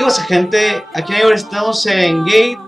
¿qué pasa gente? Aquí estamos en Gate...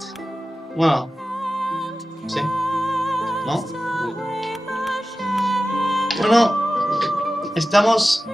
Bueno... Sí. ¿No? Bueno... Estamos...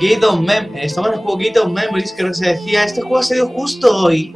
Gate of Mem estamos en el juego Gate of Memories, que se decía, este juego ha salido justo hoy.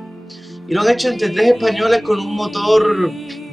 Y lo han hecho entre tres españoles con un motor,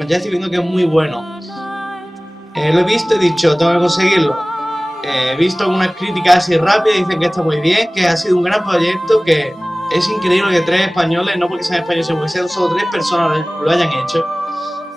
ya estoy viendo que es muy bueno. Eh, lo he visto y he dicho, tengo que conseguirlo. Eh, he visto algunas críticas así rápidas, dicen que está muy bien, que ha sido un gran proyecto, que es increíble que tres españoles, no porque sean españoles, sino porque sean solo tres personas lo hayan hecho.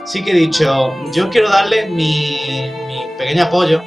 Sí que he dicho, yo quiero darle mi, mi pequeño apoyo.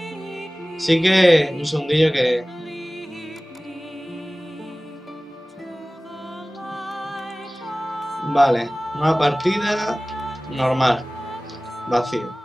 Así que, un segundillo que Vale, una partida normal, vacío.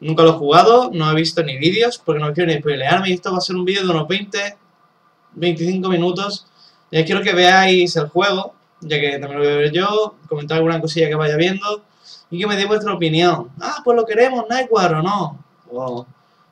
Nunca lo he jugado, no he visto ni vídeos porque no quiero ni spoilearme y esto va a ser un vídeo de unos 20, 25 minutos. Ya quiero que veáis el juego, ya que también lo voy a ver yo, comentar alguna cosilla que vaya viendo y que me dé vuestra opinión. Ah, pues lo queremos, Nightwar o no.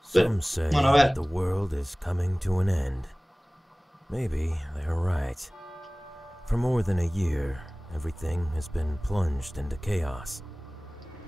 Some say bueno, a ver. the world is coming to an end. Maybe they're right. For more than a year, everything has been plunged into chaos.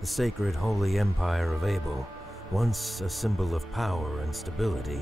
The sacred holy empire of Abel, once a symbol of power and stability,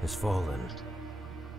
has fallen.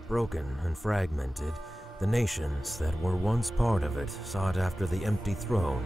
Broken and fragmented, the nations that were once part of it sought after the empty throne,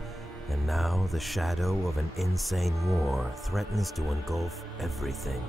and now the shadow of an insane war threatens to engulf everything.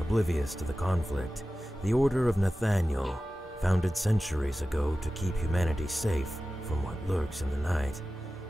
Oblivious to the conflict, the Order of Nathaniel, founded centuries ago to keep humanity safe, from what lurks in the night,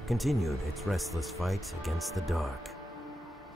continued its restless fight against the dark.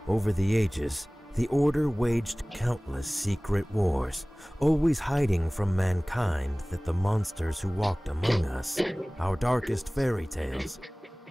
Over the ages, the Order waged countless secret wars, always hiding from mankind that the monsters who walked among us, our darkest fairy tales,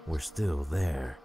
were still there.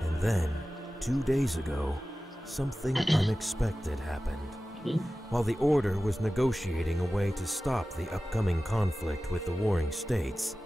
And then, two days ago, something unexpected happened. While the Order was negotiating a way to stop the upcoming conflict with the warring states,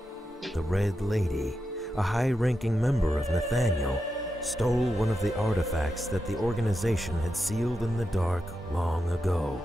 the Red Lady, a high-ranking member of Nathaniel, stole one of the artifacts that the organization had sealed in the dark long ago.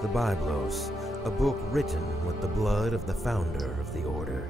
The Biblos, a book written with the blood of the founder of the Order.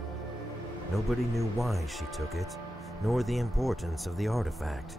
Nobody knew why she took it, nor the importance of the artifact.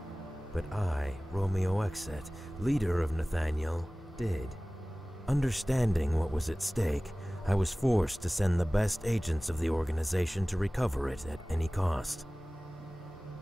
But I, Romeo Exet, leader of Nathaniel, did. Understanding what was at stake, I was forced to send the best agents of the organization to recover it at any cost.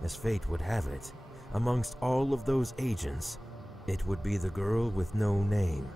As fate would have it, amongst all of those agents, it would be the girl with no name,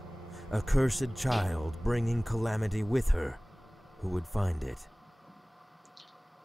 a cursed child bringing calamity with her, who would find it.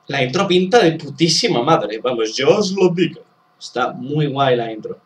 La intro pinta de putísima madre, vamos, yo os lo digo. Está muy guay la intro.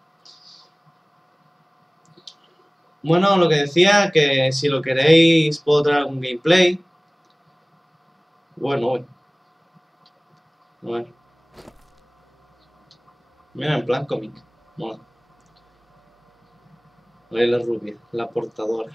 Bueno, lo que decía, que si lo queréis puedo traer algún gameplay. Bueno, bueno. Bueno. Mira, en plan cómic. Mola. Ahí la rubia, la portadora.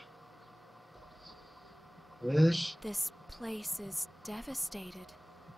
A ver. This place is devastated.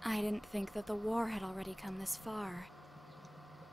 I didn't think that the war had already come this far.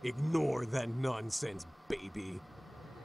Ignore that nonsense, baby.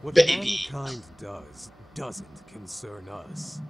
What Baby. mankind does doesn't concern us.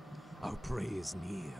Our prey is near,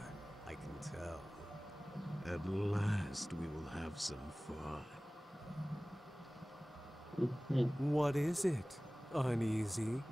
I can tell. At last we will have some fun. What is it? Uneasy?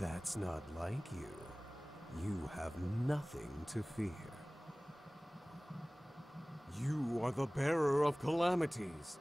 That's not like you. You have nothing to fear. You are the bearer of calamities.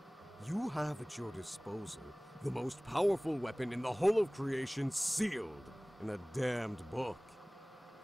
You have at your disposal the most powerful weapon in the whole of creation sealed in a damned book.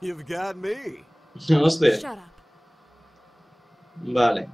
You've got me. Hostia. Shut up. Vale.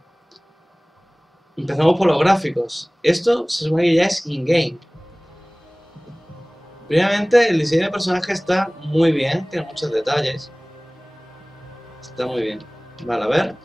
Empezamos por los gráficos. Esto se supone que ya es in-game. Primeramente, el diseño de personaje está muy bien, tiene muchos detalles. Está muy bien. Vale, a ver.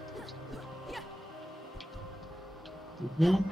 Ujú.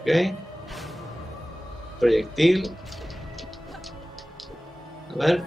Ok. Proyectil. A ver.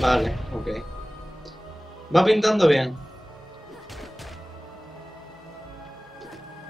Vale, ok. Va pintando bien.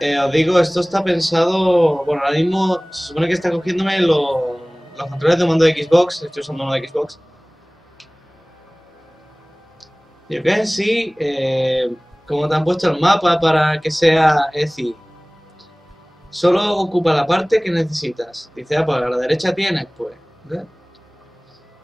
Eh, os digo, esto está pensado... Bueno, ahora mismo se supone que está cogiéndome lo- los controles de mando de Xbox. Estoy usando uno de Xbox. Yo que sí, eh, como te han puesto el mapa para que sea, decir, solo ocupa la parte que necesitas. Dice, ah, pues a la derecha tienes, pues.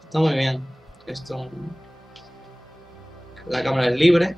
Está muy bien. Esto. La cámara es libre.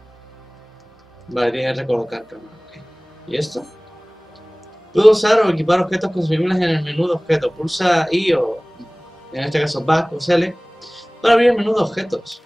Vale, tiene que recolocar cámara. ¿Y esto? Puedo usar o equipar objetos consumibles en el menú de objetos. Pulsa I o, en este caso, Back o Select para abrir el menú de objetos.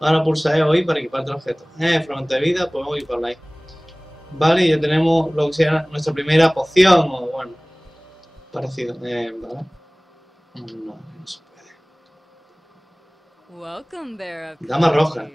Ahora pulsa E o I para equipar el objeto. Eh, fragmento de vida, podemos equiparla ahí. Vale, ya tenemos lo que sea nuestra primera poción, o bueno, parecido. Eh, vale. No, no se puede. Welcome, Bear of Dama roja.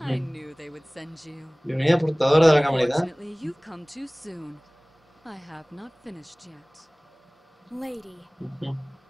I knew they would send you. Bienvenida portadora de la calamidad. Unfortunately, you've come too soon. I have not finished yet. Lady,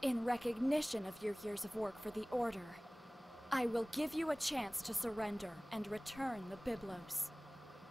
in recognition of your years of work for the Order, I will give you a chance to surrender and return the Biblos.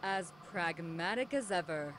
As pragmatic as ever.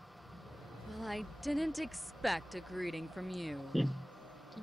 Well, I didn't expect a greeting from you.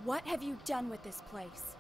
What have you done with this place?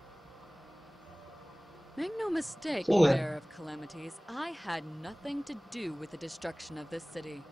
Make no mistake. Bearer of Calamities, I had nothing to do with the destruction of this city.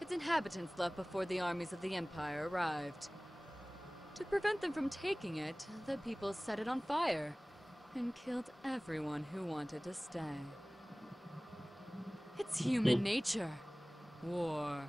Its inhabitants left before the armies of the Empire arrived. To prevent them from taking it, the people set it on fire and killed everyone who wanted to stay. It's human hmm. nature. War,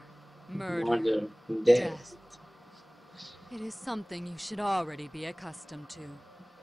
murder, Murder, death. death. It is something you should already be accustomed to.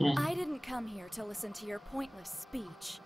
I didn't come here to listen to your pointless speech.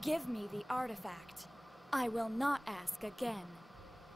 Give me the artifact. I will not ask again.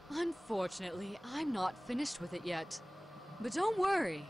Unfortunately, I'm not finished with it yet. But don't worry.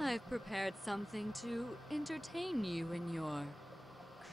I've prepared something to entertain you and your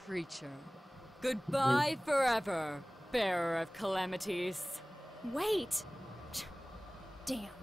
creature. Goodbye forever, bearer of calamities. Wait! Damn.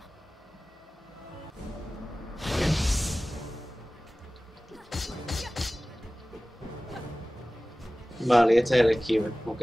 Vale, este es el esquive, ok.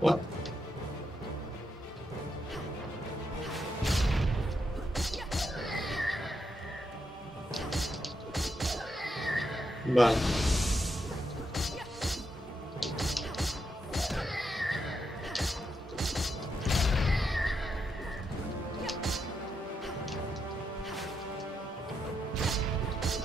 What? Vale.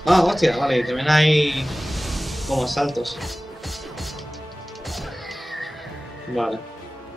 Ah, hostia, vale, también hay como saltos. Vale.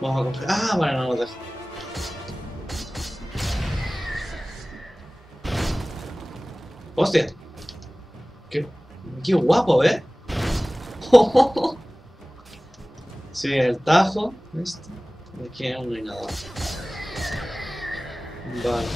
Vamos a coger. Ah, vale, no nos deja. Hostia. Qué, qué guapo, ¿eh? Sí, el tajo. Este. Aquí aún no hay. Vale.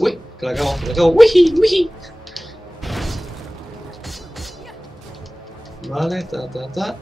Uy, que la acabo, que la acabo. Uy, uy. Vale, ta, ta, ta.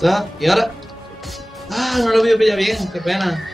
Ta, y ahora. Ah, no lo voy pillar bien, qué pena.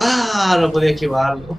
Ah, no podía esquivarlo.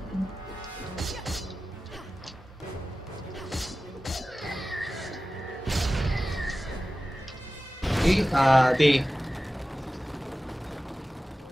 Y a ti.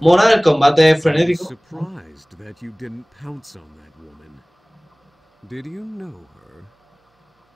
Mola el combate frenético. Surprised that you didn't pounce on that woman. Did you know her?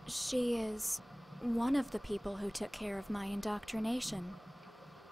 She is one of the people who took care of my indoctrination.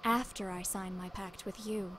After I signed my pact with you.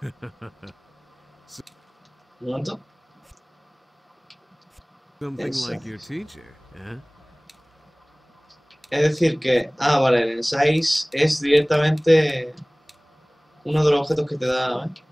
Un momento. Something Eso. like your teacher, eh? Es decir que, ah, vale, el Ensais es directamente uno de los objetos que te da, ¿eh?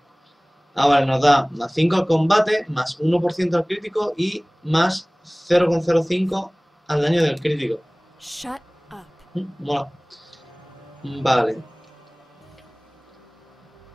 Ah, vale, nos da más 5 al combate, más 1% al crítico y más 0,05 al daño del crítico. Shut up. Mm, Mola. Vale.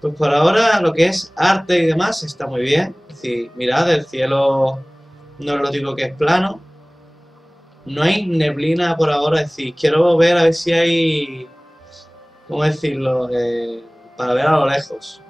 Pues por ahora lo que es arte y demás está muy bien. Es decir, mirad, el cielo no lo digo que es plano. No hay neblina por ahora, es decir, quiero ver a ver si hay... ¿Cómo decirlo? Eh, para ver a lo lejos.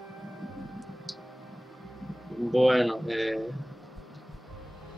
Bueno, eh...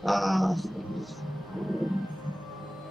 Ah.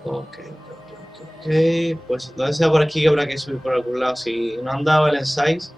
Ok, ok, ok. Pues entonces sea por aquí que habrá que subir por algún lado. Si no han dado el ensize.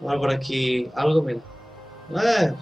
Ahora por aquí algo, mira. Eh,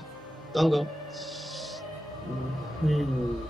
tongo. Mm.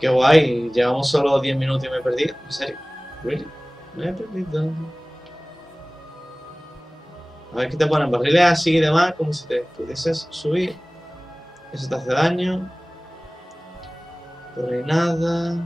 Qué guay, llevamos solo 10 minutos y me he perdido. ¿En serio? ¿Really? Me he perdido. A ver qué te ponen barriles así y demás, como si te pudieses subir. Eso te hace daño. Por ahí nada.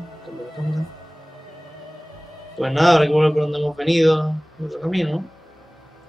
Pues nada, habrá que volver por donde hemos venido. Otro camino,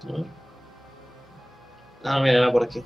¿no? A ver. Ah, no, mira, era por aquí.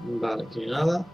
Vale, aquí no hay nada.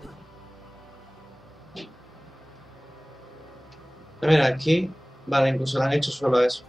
Mira, aquí. Vale, incluso le han hecho solo eso.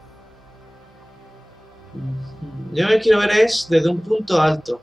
Yo que quiero ver es desde un punto alto.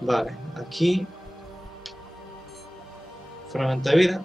Vale, aquí. Fragmento vida.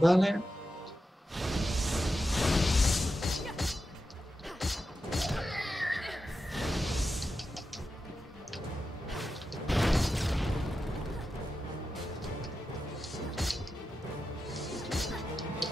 Vale.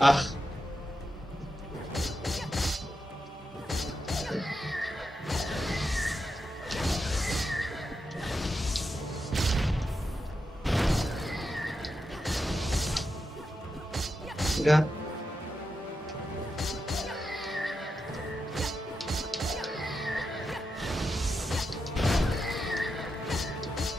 Ah.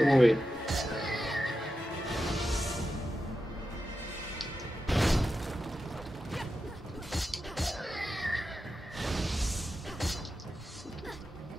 Uy.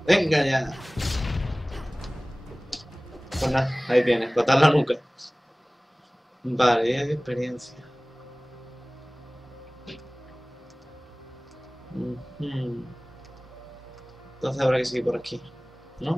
Venga ya. Pues ahí tienes, patar la nuca. Vale, 10 de experiencia. Entonces habrá que seguir por aquí. ¿No?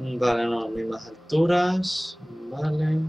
Vale, no, mismas alturas. Vale.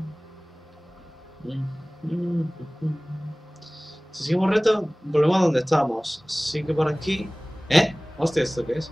Si seguimos reto, volvemos a donde estábamos. Así que por aquí... ¿Eh? Hostia, ¿esto qué es?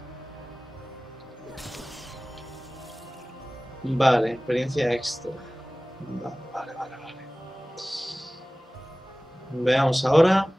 Vale, experiencia extra. Vale, vale, vale, vale. Veamos ahora.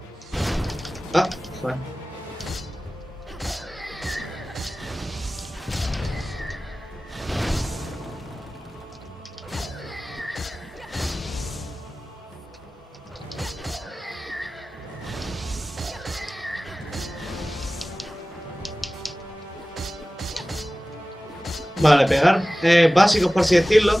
Eh, básicos por así decirlo.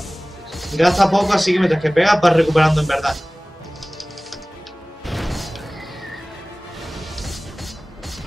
Gasta poco, así que mientras que pegas vas recuperando en verdad.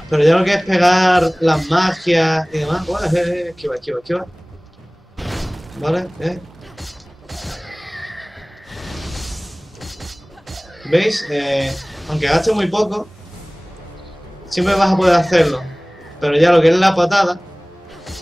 Pero ya lo que es pegar las magias y demás. Vale, eh, eh, esquiva, esquiva, esquiva. Vale, eh. ¿Veis? Aunque gaste muy poco, siempre vas a poder hacerlo. Pero ya lo que es la patada,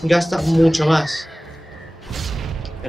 gasta mucho más.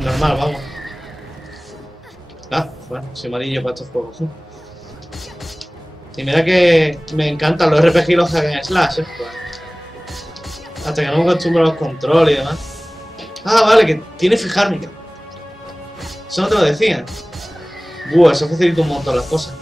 Normal, vamos. Ah, bueno, soy amarillo para estos juegos. Y mira que me encantan los RPG y los hack slash, eh. Hasta que no me acostumbro a los controles y demás. Ah, vale, que tiene fijármica. Eso no te lo decían. Buah, eso facilita un montón las cosas.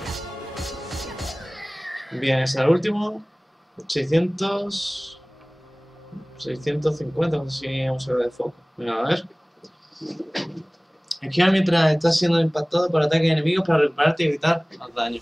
Bien, ese era el último. 600... 650, no sé si hemos de foco. Venga, a ver. Esquiva mientras estás siendo impactado por ataques enemigos para recuperarte y evitar más daño.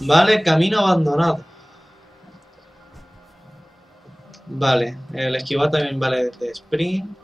Vale, camino abandonado. Vale, el esquivar también vale de sprint.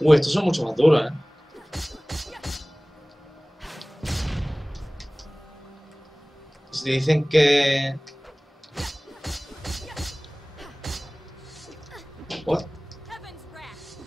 Uy, estos son mucho más duros, eh. Si dicen que...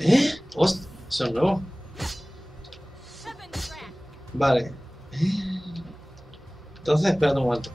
¿Eh? Host, eso es nuevo. Vale. Entonces, espérate un momento.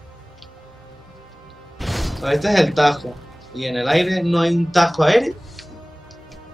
Este es el tajo. Y en el aire no hay un tajo aéreo.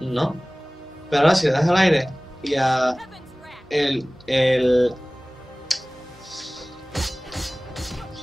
No. Pero ahora si le das al aire y a el, el...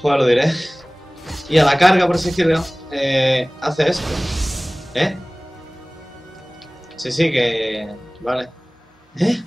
Joder, lo diré. Y a la carga, por así decirlo, eh, hace esto. ¿Eh? Sí, sí, que... Vale. ¿Eh?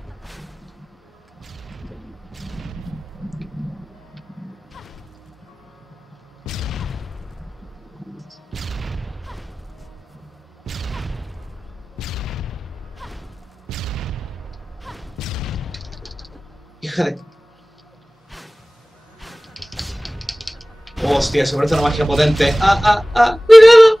Hostia, sobre una magia potente. ¡Ah, ah, ah! ¡Cuidado!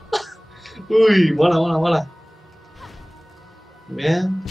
Uy, mola, mola, mola. Bien.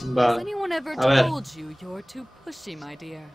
Vale. anyone ever A ver. told you you're too pushy, my dear?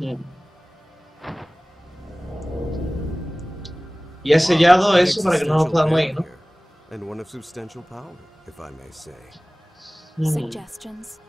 Y he sellado An eso para que no nos podamos ir, ¿no? Barrier, And one of substantial power, if I may say. Mm. Suggestions?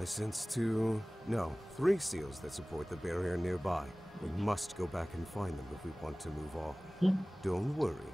I sense two, no, three seals that support the barrier nearby. We must go back and find them if we want to move on. Hmm. Don't worry.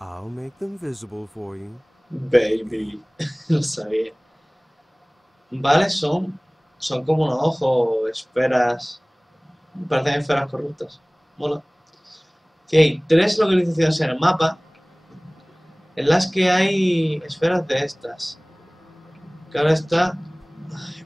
I'll make them visible for you. Baby. Lo sabía. Vale, son. Son como unos ojos, esferas. Parecen esferas corruptas. Mola. Sí, hay tres localizaciones en el mapa en las que hay esferas de estas. Que ahora está.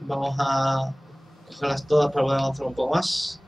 Vamos a cogerlas todas para poder avanzar un poco más.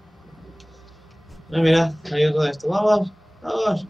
Eh, mira, hay otro de esto. Vamos, vamos.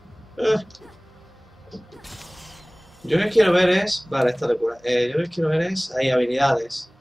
Yo que quiero ver es... Vale, esta de cura. Eh, yo que quiero ver es... Hay habilidades.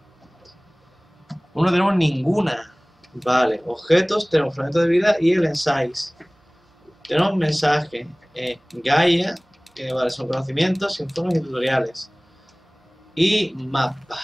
No tenemos ninguna. Vale, objetos, tenemos fragmento de vida y el ensize. Tenemos mensaje. Eh, Gaia, vale, son conocimientos, informes y tutoriales. Y mapa.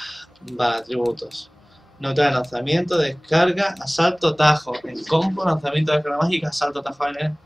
Vale, atributos. Nota de lanzamiento, descarga, asalto, tajo. En combo, lanzamiento de carga mágica, asalto, tajo en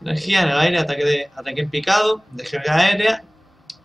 energía en el aire, ataque de ataque en picado, descarga aérea,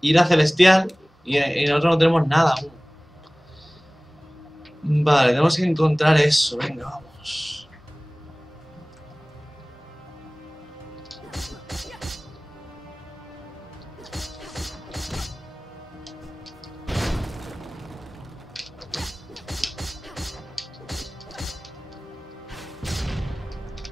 ira celestial y, y nosotros no tenemos nada aún. Vale, tenemos que encontrar eso. Venga, vamos.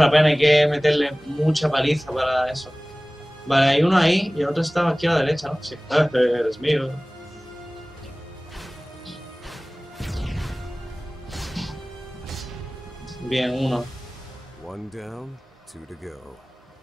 Merece la pena, hay que meterle mucha paliza para eso. Vale, hay uno ahí y el otro estaba aquí a la derecha, ¿no? Sí, Ah, eres mío. Bien, uno. One down, two to go.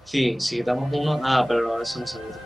Sí, si quitamos uno. Ah, pero eso no se nota.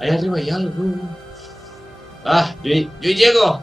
Ahí arriba hay algo. ¡Ah! ¡Yo, yo llego!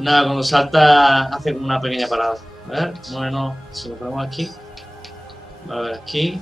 Nada, cuando salta hace una pequeña parada. A ver, bueno, si lo ponemos aquí. A ver, aquí.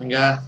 Venga.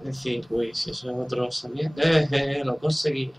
Es decir, uy, si eso es otro saliente. Eh, eh, eh, lo conseguí.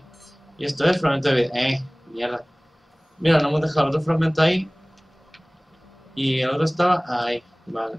Y esto es fragmento de vida. Eh, mierda. Mira, no hemos dejado otro fragmento ahí. Y el otro estaba ahí. Vale.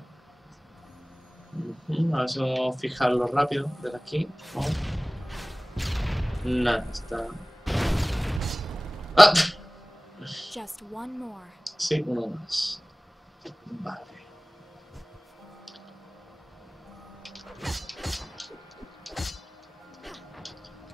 A ver si vamos a fijarlo rápido desde aquí. Vamos. Nada, está. ¡Ah! Just one more. Sí, uno más. Vale.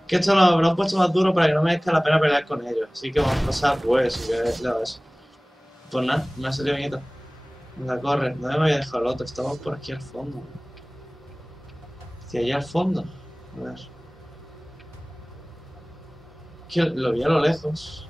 Que esto lo habrán puesto más duro para que no me merezca la pena pelear con ellos. Así que vamos a pasar, pues, si quieres, le hago eso. Pues nada, me ha salido bonito. Venga, corre. ¿Dónde me había dejado el otro? Estaba por aquí al fondo. Hacia allá al fondo. A ver. Que lo vi a lo lejos.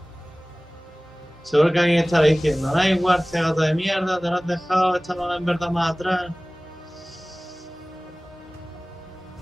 Seguro que alguien estará diciendo, no igual, gato de mierda, te lo has dejado, esta no en verdad más atrás.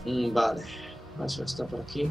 Mm, vale, eso está por aquí.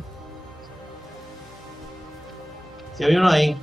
Si había uno ahí.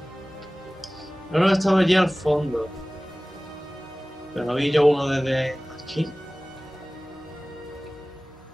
Ahora estaba allí al fondo. Pero no vi yo uno desde aquí.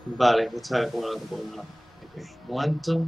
Vale, que está como la columna. Ok, un momento.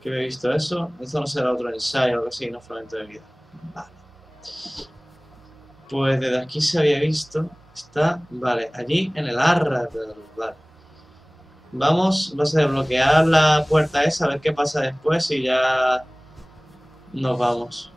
Que he visto eso. Esto no será otro ensayo o algo así, no fragmento de vida. Vale. Pues desde aquí se había visto. Está, vale, allí en el arra. Vale. Vamos, vamos a desbloquear la puerta esa, a ver qué pasa después y ya nos vamos.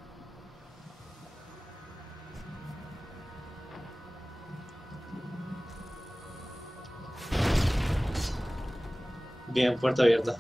Bien, puerta abierta.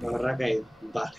Barra caído. Vale.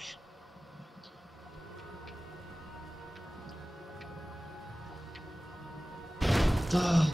Ah.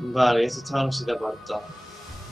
Vale, esto estaba en un sitio apartado.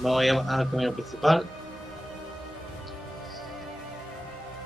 Vamos a ir al camino principal.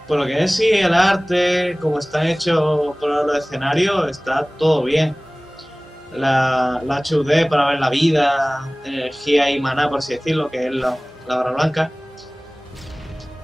Por lo que es sí, el arte, como está hecho por los escenarios, está todo bien. La, la HUD para ver la vida, energía y maná, por así decirlo, que es la, la barra blanca.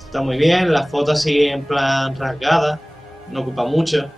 Está muy bien, la foto así en plan rasgada, no ocupa mucho.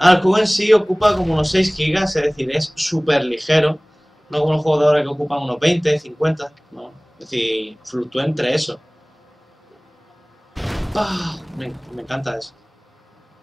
El cubo en sí ocupa como unos 6 GB, es decir, es súper ligero. No como los juegos de ahora que ocupan unos 20, 50, no. Es decir, fluctúa entre eso. Me, me encanta eso.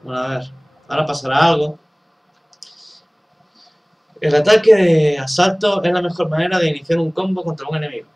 Bueno, a ver. Ahora pasará algo. El ataque de asalto es la mejor manera de iniciar un combo contra un enemigo.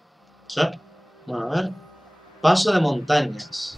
¿Sabes? Bueno, a ver. Paso de montañas.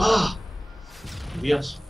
¡Ah! Dios.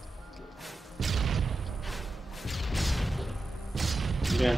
Bien.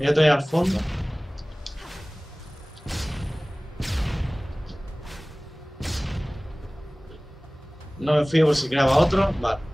Ya estoy al fondo. No me fío por si creaba otro. Vale.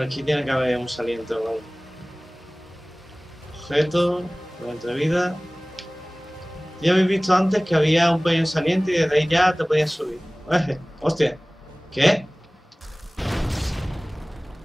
Por aquí tiene que haber un saliente o algo. Objeto, momento de vida. Ya habéis visto antes que había un pequeño saliente y desde ahí ya te podías subir. Eh, hostia. ¿Qué?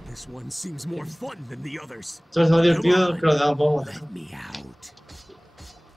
This one seems more fun than the others. Esto es más divertido que lo de los out.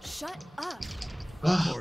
Shut up. Ah,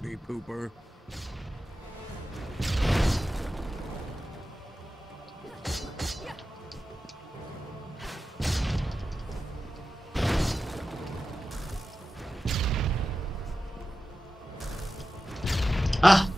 ah.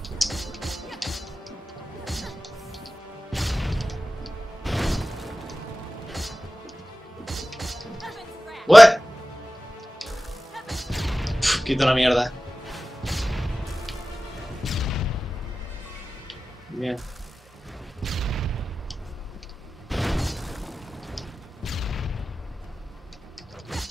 What? Pff, Quito la mierda.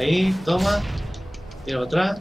Ahí, toma. Tira otra.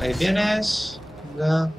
Ahí tienes. Venga.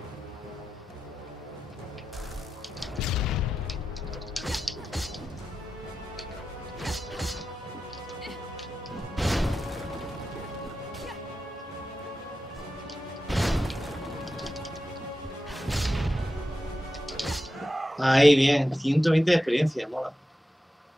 Ahí, bien. 120 de experiencia, mola.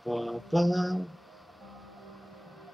Pa, pa.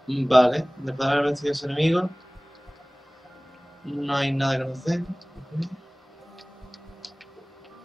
Vale, después de haber vencido a ese enemigo, no hay nada que. Ok.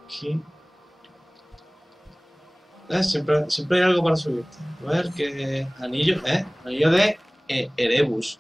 Aquí. Eh, siempre, siempre hay algo para subirte. A ver, que anillo, ¿eh? Anillo de eh, Erebus.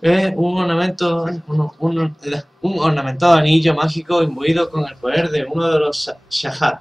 Es un ornamento, un, un- un ornamentado anillo mágico imbuido con el poder de uno de los Shahar.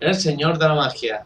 El señor de la magia.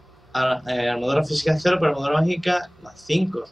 Eh, armadura física 0, pero armadura mágica más 5.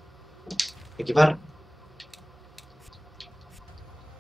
Equipar.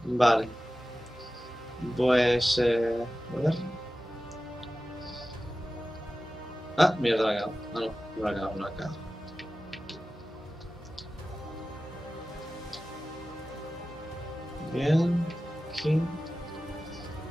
Vale. Pues... Eh, a ver. Ah, mierda, la he cagado. Ah, no, no la he cagado, no la he cagado. Bien, aquí.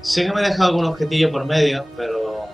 Sé que me he dejado algún objetillo por medio, pero...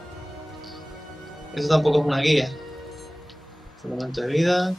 Esto tampoco es una guía. Fundamento de vida.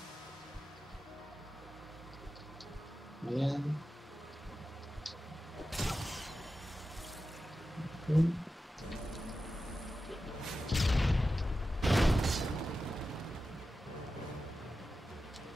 Bien.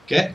¿Qué?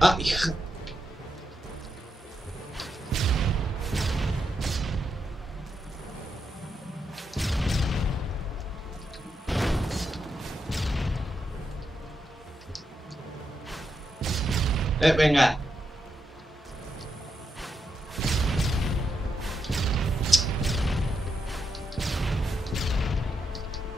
Ah, hija. Eh, venga.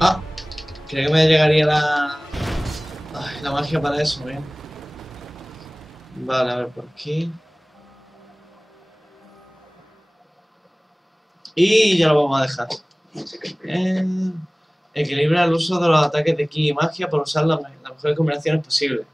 Ah, creo que me llegaría la... Ay, la magia para eso, bien. Vale, a ver por aquí. Y ya lo vamos a dejar. Eh, equilibra el uso de los ataques de ki y magia por usar las, las mejores combinaciones posibles.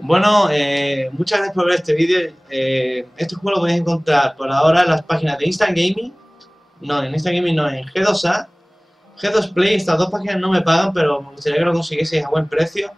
Bueno, eh, muchas gracias por ver este vídeo. Eh, este juego lo podéis encontrar por ahora en las páginas de Instant Gaming. No, en Instant Gaming no, en G2A. G2 Play, estas dos páginas no me pagan, pero me gustaría que lo consiguieseis a buen precio.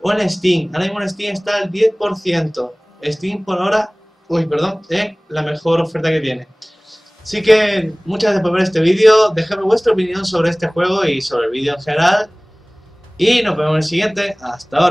O en Steam. Ahora mismo en Steam está el 10%. Steam por ahora, uy, perdón, es la mejor oferta que tiene. Así que muchas gracias por ver este vídeo. Dejadme vuestra opinión sobre este juego y sobre el vídeo en general. Y nos vemos en el siguiente. Hasta ahora.